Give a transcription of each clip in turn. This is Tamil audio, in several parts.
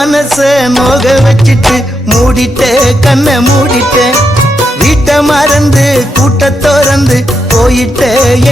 மனச நோக வச்சிட்டு மூடிட்ட கண்ணை மூடிட்ட வீட்டை மறந்து கூட்ட திறந்து போயிட்ட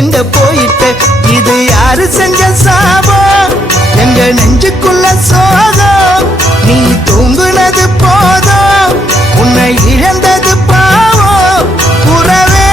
எங்க போயிட்ட? இது யாரு செஞ்ச சாபம்? எங்க நெஞ்சுக்குள்ள சோகம்? நீ தூங்குனது போதும். உன்னை இழந்தது பாவம். புறவே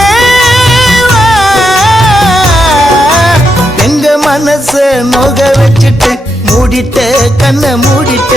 எங்க மனச நோக வச்சிட்டு மூடிட்ட கண்ணை மூடிட்ட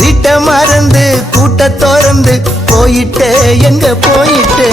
வீட்டை மறந்து கூட்ட திறந்து போயிட்ட எங்க போயிட்டு?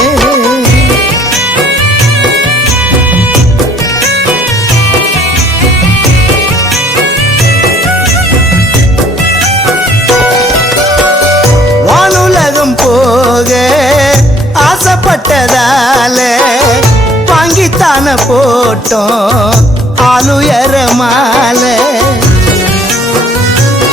வானுலகம் போக ஆசைப்பட்டதால வாங்கித்தான போட்டோம் ஆளுயர மாலை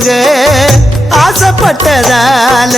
போக ஆசைப்பட்டதால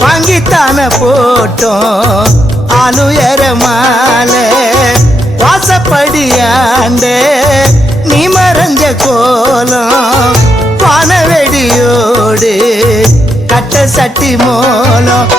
வாங்கித்தான போட்டோம் ஆளுயர மாலை வாசப்படியாண்டே நீ மறைஞ்ச கோலம் பானவெடியோடு கட்ட சட்டி மோலம்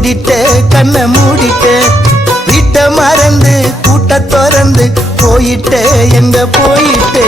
மூடிட்ட கண்ணை மூடிட்ட வீட்டை மறந்து கூட்ட திறந்து போயிட்ட எங்க போயிட்டு?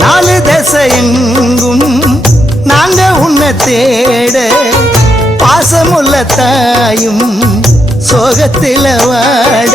நாலு தசை எங்கும் நாங்க உன்னை தேட பாசமுள்ள தாயும் சோகத்தில வாட.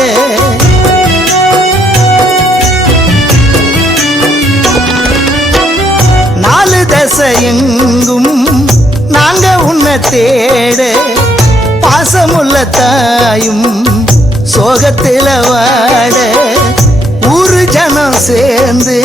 தேட. பாசமுள்ள தாயும் சோகத்தில வாட. ஊரு ஜனம் சேர்ந்து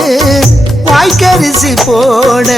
வாய்க்கரிசி போட.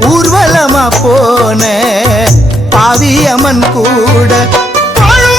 ஊர்வலமா போன பாவியம்மன் கூட.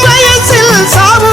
வயசில் சாவு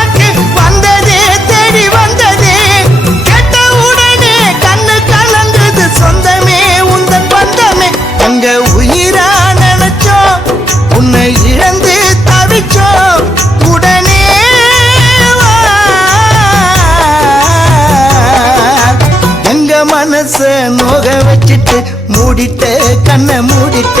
மனச நோக வச்சிட்டு மூடிட்ட கண்ணை மூடிட்ட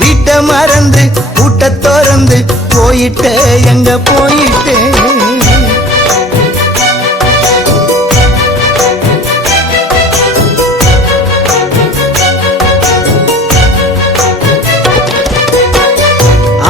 வீட்டை மறந்து கூட்ட திறந்து போயிட்ட எங்க போயிட்டு?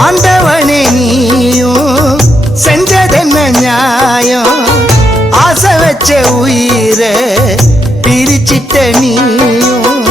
ஆண்டவனே நீயும் செஞ்சதென்ன நியாயம்? ஆசை வச்ச உயிரை பிரிச்சிட்ட நீயும்.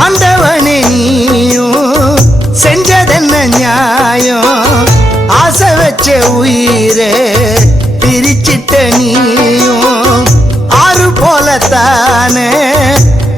ஆண்டவனே நீயும் செஞ்சதென்ன நியாயம்? ஆசை வச்ச உயிரே பிரிச்சிட்ட நீயும். ஆறு போலத்தானே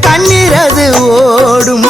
கண்ணீரது ஓடும்.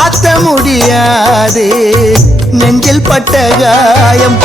ஆத்த முடியாது நெஞ்சில் பட்ட காயம்.